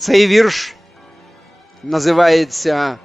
Цей вірш називається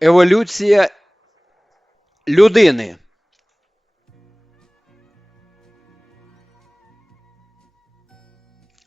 Еволюція людини.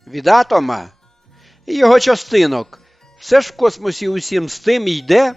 Від атома і його частинок все ж в космосі усім з тим йде,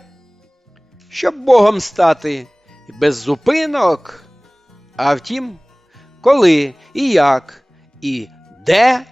щоб Богом стати без зупинок. А втім, коли і як, і де,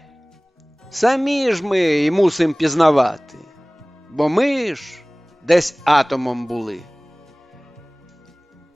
самі ж ми й мусимо пізнавати, бо ми ж десь атомом були.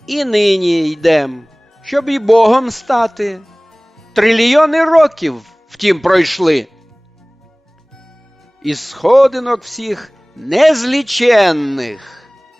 І нині йдем, щоб і Богом стати. Трильйони років втім пройшли. Із сходинок всіх незліченних,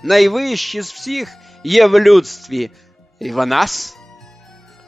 найвищі з всіх є в людстві, і в нас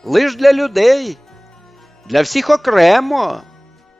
лиш для людей, для всіх окремо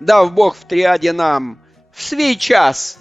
дав Бог в тріаді нам в свій час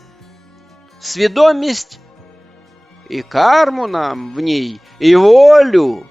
свідомість і карму нам в ній, і волю,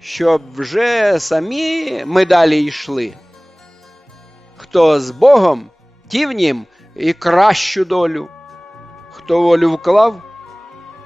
щоб вже самі ми далі йшли. Хто з Богом, ті в нім і кращу долю, хто волю вклав,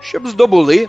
щоб здобули.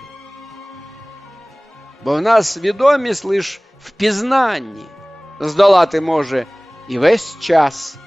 Бо в нас свідомість лиш в пізнанні здолати може і весь час,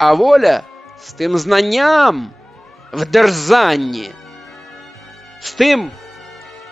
а воля з тим знанням в дерзанні, з тим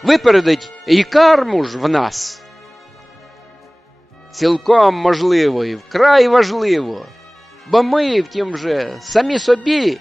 випередить і карму ж в нас. Цілком можливо і вкрай важливо, бо ми, втім же, самі собі,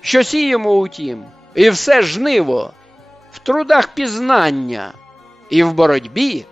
що сіємо утім, і все жниво в трудах пізнання і в боротьбі.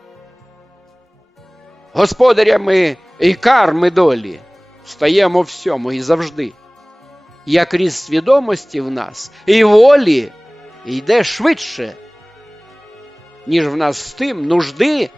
Господарями і карми долі стаємо всьому і завжди. Як різ свідомості в нас і волі йде швидше, ніж в нас з тим нужди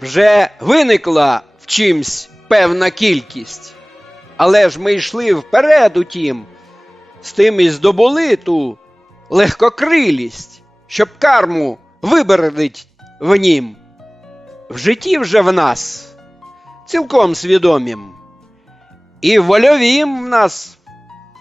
вже виникла в чимсь певна кількість. Але ж ми йшли вперед у тім, з тим і здобули ту легкокрилість, щоб карму вибередить в нім. В житті вже в нас цілком свідомім, і вольовім нас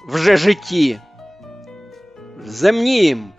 вже житті, в земнім,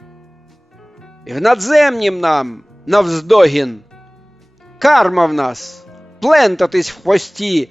і в надземнім нам навздогін. Карма в нас плентатись в хвості,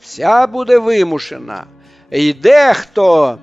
вся буде вимушена, і дехто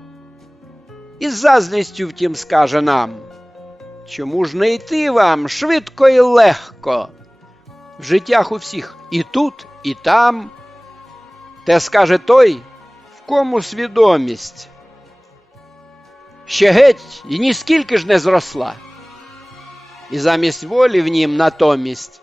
із заздрістю втім скаже нам, чому ж не йти вам швидко і легко? В життях у всіх і тут, і там, те скаже той, в кому свідомість. Ще геть і ніскільки ж не зросла, і замість волі в нім натомість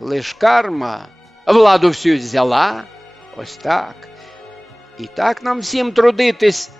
лиш карма. Владу всю взяла, ось так. І так нам всім трудитись,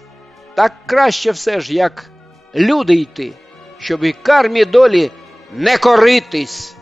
так краще все ж, як люди йти, щоб і кармі долі не коритись,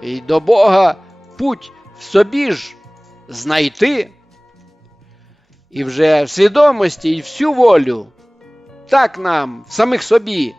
і до Бога путь в собі ж знайти, і вже в свідомості і всю волю так нам самих собі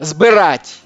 збирать,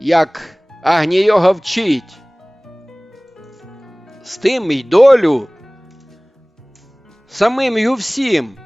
як Агнійога вчить. З тим й долю, самим й у всім,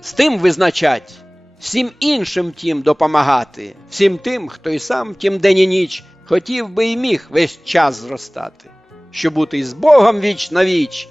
з тим визначать, всім іншим тим допомагати, всім тим, хто й сам тім день і ніч хотів би і міг весь час зростати, щоб бути з Богом віч на віч,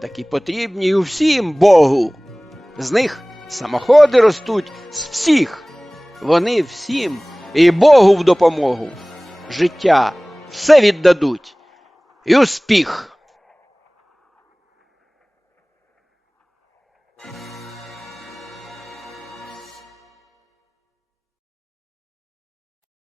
так і потрібні у всім Богу. З них самоходи ростуть з всіх, вони всім і Богу в допомогу, життя все віддадуть і успіх.